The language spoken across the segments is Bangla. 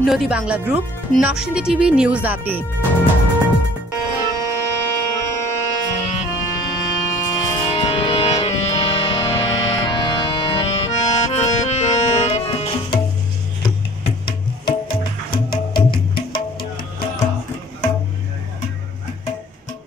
নদী Bangla group, Narsingdi TV news update.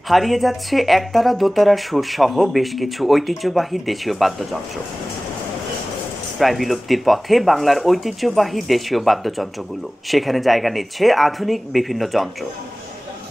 হারিয়ে যাচ্ছে একতারা দোতারা সুর সহ বেশ কিছু ঐতিহ্যবাহী দেশীয় বাদ্যযন্ত্র। প্রায় বিলুপ্তির পথে বাংলার ঐতিহ্যবাহী দেশীয় বাদ্যযন্ত্রগুলো। সেখানে জায়গা নিচ্ছে আধুনিক বিভিন্ন যন্ত্র।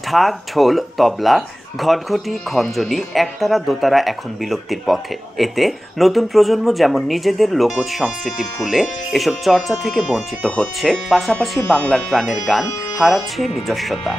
ঢাক, ঢোল, তবলা, ঘটঘটি, খঞ্জনি, একতারা, দোতারা এখন বিলুপ্তির পথে। এতে নতুন প্রজন্ম যেমন নিজেদের লোকজ সংস্কৃতি ভুলে এসব চর্চা থেকে বঞ্চিত হচ্ছে, পাশাপাশি বাংলার প্রাণের গান হারাচ্ছে নিজস্বতা।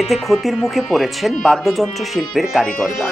এতে ক্ষতির মুখে পড়েছেন বাদ্যযন্ত্র শিল্পের কারিগররা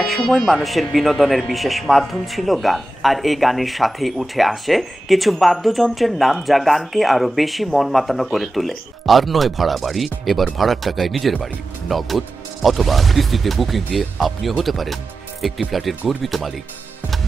একসময় মানুষের বিনোদনের বিশেষ মাধ্যম ছিল গান, আর এই গানের সাথেই উঠে আসে কিছু বাদ্যযন্ত্রের নাম যা গানকে আরও বেশি মন মাতানো করে তোলে। আর নয় ভাড়া বাড়ি, এবার ভাড়ার টাকায় নিজের বাড়ি, নগদ অথবা কিস্তিতে বুকিং দিয়ে আপনিও হতে পারেন। একটি ফ্ল্যাটের গর্বিত মালিক,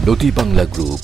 নদী বাংলা গ্রুপ।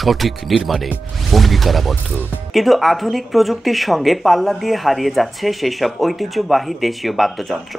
সঠিক নির্মাণে অঙ্গীকারাবদ্ধ। কিন্তু আধুনিক প্রযুক্তির সঙ্গে পাল্লা দিয়ে হারিয়ে যাচ্ছে সেই সব ঐতিহ্যবাহী দেশীয় বাদ্যযন্ত্র।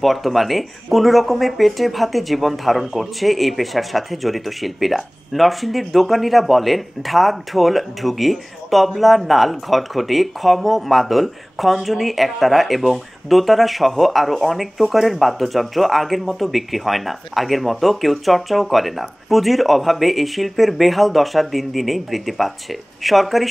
বর্তমানে কোনো রকমে পেটে ভাতে জীবন ধারণ করছে এই পেশার সাথে জড়িত শিল্পীরা। নরসিংদীর দোকানিরা বলেন, ঢাক, ঢোল, ঢুগি, তবলা, নাল, ঘটঘটি, খম, মাদল, খঞ্জনি, একতারা এবং দোতারা সহ আরও অনেক প্রকারের বাদ্যযন্ত্র আগের মতো বিক্রি হয় না। আগের মতো কেউ চর্চাও করে না। পুঁজির অভাবে এই শিল্পের বেহাল দশা দিন দিনেই বৃদ্ধি পাচ্ছে। সরকারি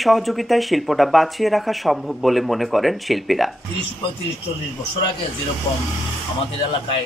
সহযোগিতায় শিল্পটা বাঁচিয়ে রাখা সম্ভব বলে মনে করেন শিল্পীরা। তিরিশ পঁয়ত্রিশ, চল্লিশ বছর আগে যেরকম আমাদের এলাকায়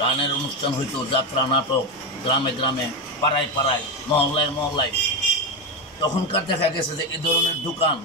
গানের অনুষ্ঠান হইতো, যাত্রা, নাটক, গ্রামে গ্রামে পাড়ায় পাড়ায়, মহল্লায় মহল্লায়। তখনকার দেখা গেছে যে এই ধরনের দোকান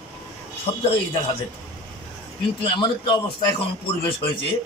সব জায়গায় দেখা যেত কিন্তু এমন একটা অবস্থা এখন পরিবেশ হয়েছে,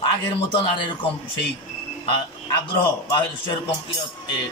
আগের মতন আর এরকম সেই আগ্রহ বা সেরকম ইয়ে- এ-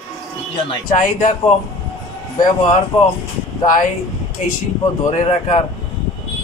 ইয়ে নাই। চাহিদা কম, ব্যবহার কম, তাই এই শিল্প ধরে রাখার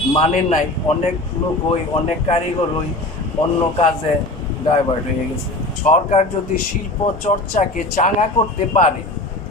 মানে নাই। অনেক লোকই অনেক কারিগরই অন্য কাজে ডাইভার্ট হয়ে গেছে। সরকার যদি শিল্প চর্চাকে চাঙা করতে পারে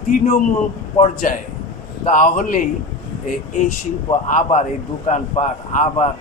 তৃণমূল পর্যায়ে, তাহলেই এই শিল্প আবার এই দোকানপাট আবার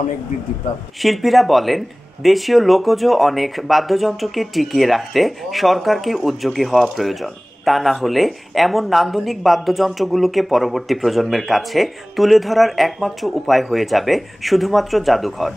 অনেক বৃদ্ধি পাবে। শিল্পীরা বলেন, দেশীয় লোকজ অনেক বাদ্যযন্ত্রকে টিকিয়ে রাখতে সরকারকে উদ্যোগী হওয়া প্রয়োজন। তা না হলে এমন নান্দনিক বাদ্যযন্ত্রগুলোকে পরবর্তী প্রজন্মের কাছে তুলে ধরার একমাত্র উপায় হয়ে যাবে শুধুমাত্র জাদুঘর।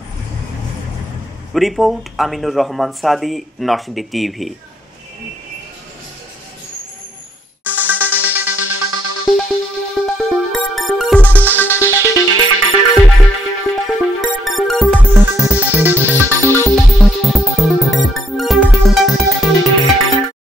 Report Aminur Rahman Sadi Narsingdi TV